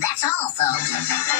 That's all, folks.